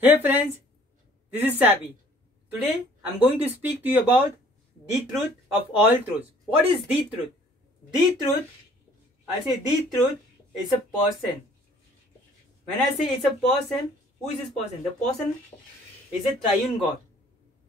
Hey friends, this is Savvy. Today I'm going to speak to you about the truth of all truths. What is the truth? The truth, I say the truth is a person. When I say it's a person, who is this person? The person is a triune God,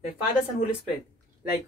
the Father, Son, Holy Spirit. Like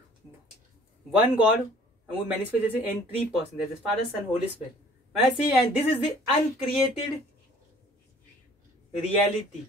one God and we who manifests in three persons. There's the Father, Son, Holy Spirit. When I say, and this is the uncreated reality.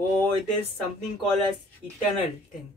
Oh, it is something called as eternal thing.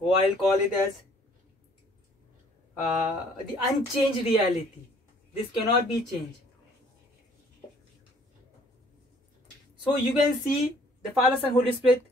Oh, I'll call it as uh, the unchanged reality. This cannot be changed. So you can see the Father, Son, Holy Spirit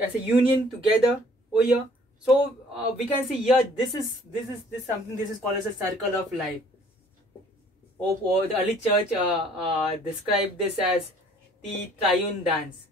as a union together over here. So uh, we can see here this is this is this something this is called as a circle of life. Oh, oh the early church uh, uh, described this as the triune dance.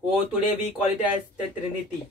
Or oh, today we call it as the Trinity.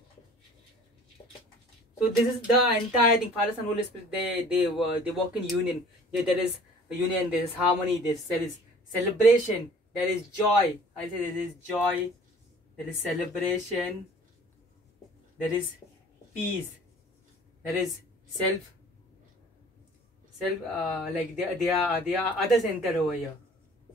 So this is the entire thing. Father, Son, Holy Spirit. They they uh, they work in union. Yeah, there is union. There is harmony. There is, there is celebration. There is joy. I say there is joy. There is celebration. There is peace. There is self. Self uh, like they they are they are other centered over here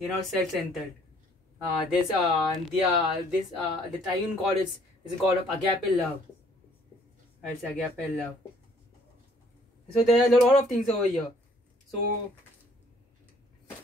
you know self-centered. Uh, there's uh the uh, this uh the triune god is is a god of agape love. It's agape love. So there are a lot of things over here. So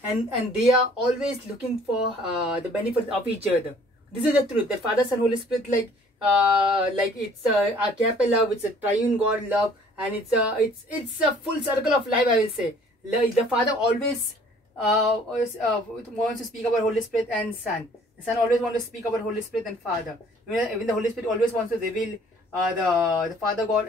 and and they are always looking for uh, the benefit of each other. This is the truth the father son holy spirit like uh like it's a agape love it's a triune god love and it's a it's it's a full circle of life i will say. The father always uh, uh, wants to speak about Holy Spirit and Son. The Son always wants to speak about Holy Spirit and Father. Even the Holy Spirit always wants to reveal uh, the, the Father God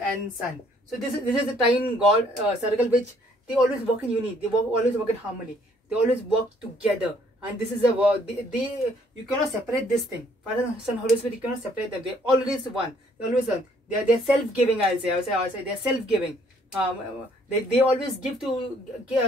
and Son. So this is this is the triune God uh, circle which they always work in unity. They work, always work in harmony. They always work together. And this is a word. They, they you cannot separate this thing. Father, Son, Holy Spirit. You cannot separate them. They always one. They always one. They are they're self-giving. I'll say. I'll say. I'll say. They're self-giving um, they, they always give to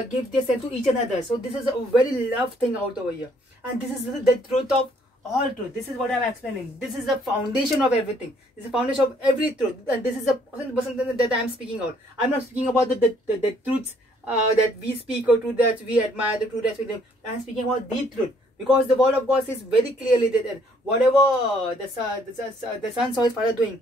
give themselves to each another. So this is a very love thing out over here. And this is the, truth of all truth. This is what i'm explaining. This is the foundation of everything. This is the foundation of every truth. And this is the person that i'm speaking about i'm not speaking about the the, the, the truths uh, that we speak or truth that we admire the truth that we live i'm speaking about the truth. Because the word of god says very clearly that whatever the, the, the son saw his father doing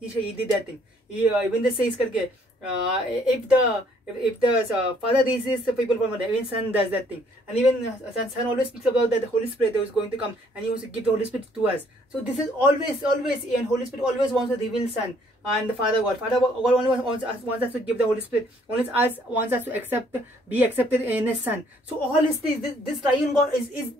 he, did that thing. He, uh, even the says karke uh, if the if, if the uh, father raises the people from heaven, even son does that thing. And even uh, son, son always speaks about that the holy spirit was going to come and he wants to give the holy spirit to us. So this is always always and holy spirit always wants to reveal son and the father god. Father god only wants us, wants us to give the holy spirit. Only us wants us to accept be accepted in his son. So all is this this, this god is is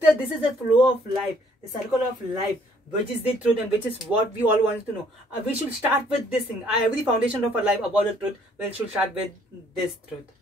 the this is the flow of life. The circle of life which is the truth and which is what we all want to know. Uh, we should start with this thing. Uh, every foundation of our life about the truth, we should start with this truth.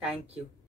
Thank you.